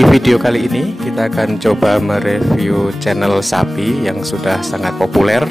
video kali ini kita akan coba mereview channel sapi yang sudah sangat populer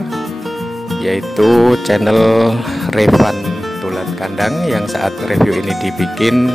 yaitu channel Revan Tulan Kandang yang saat review ini dibikin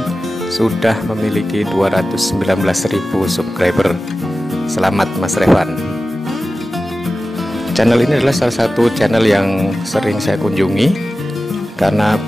sudah memiliki 219.000 subscriber. Selamat Mas Revan. Channel ini adalah salah satu channel yang sering saya kunjungi karena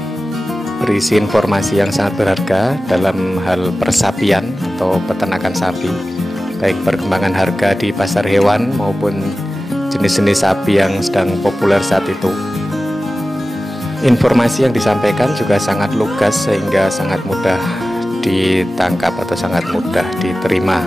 berisi informasi yang sangat berharga dalam hal persapian atau peternakan sapi baik perkembangan harga di pasar hewan maupun jenis-jenis sapi yang sedang populer saat itu. Informasi yang disampaikan juga sangat lugas sehingga sangat mudah ditangkap atau sangat mudah diterima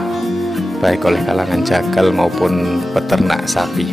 baik oleh kalangan jagal maupun peternak sapi.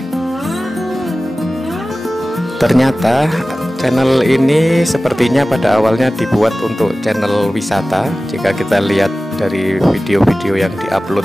Ternyata channel ini sepertinya pada awalnya dibuat untuk channel wisata jika kita lihat dari video-video yang diupload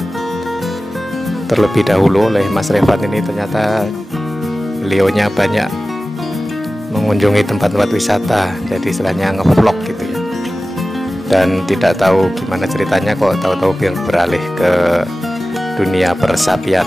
terlebih dahulu oleh Mas Revan ini ternyata beliaunya banyak mengunjungi tempat-tempat wisata jadi istilahnya ngevlog gitu ya. Dan tidak tahu gimana ceritanya kok tahu-tahu beralih ke dunia persapian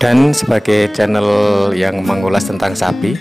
dan sebagai channel yang mengulas tentang sapi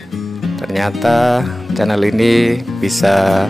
ternyata channel ini bisa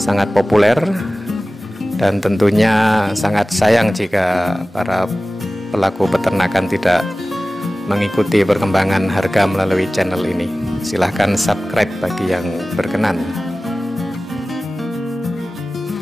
sangat populer dan tentunya sangat sayang jika para pelaku peternakan tidak mengikuti perkembangan harga melalui channel ini. Silahkan subscribe bagi yang berkenan.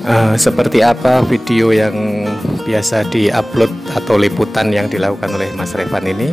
Uh, seperti apa video yang biasa diupload atau liputan yang dilakukan oleh Mas Revan ini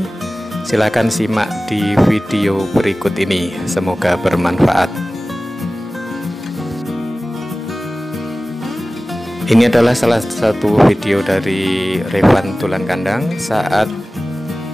Silahkan simak di video berikut ini, semoga bermanfaat. Ini adalah salah satu video dari Revan Tulan Kandang saat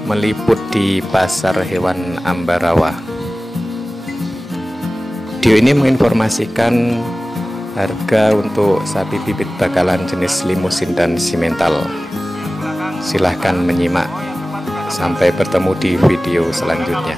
meliput di pasar hewan Ambarawa. Video ini menginformasikan harga untuk sapi bibit bakalan jenis limusin dan simental. Silahkan menyimak. Sampai bertemu di video selanjutnya.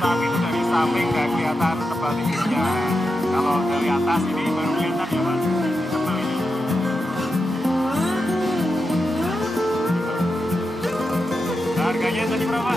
Harganya tadi berapa?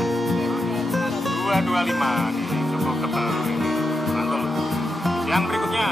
225 nih, cukup tebal ini. Mantul. Yang berikutnya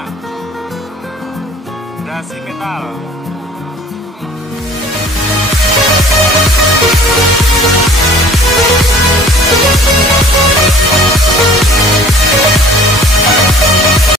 dasi metal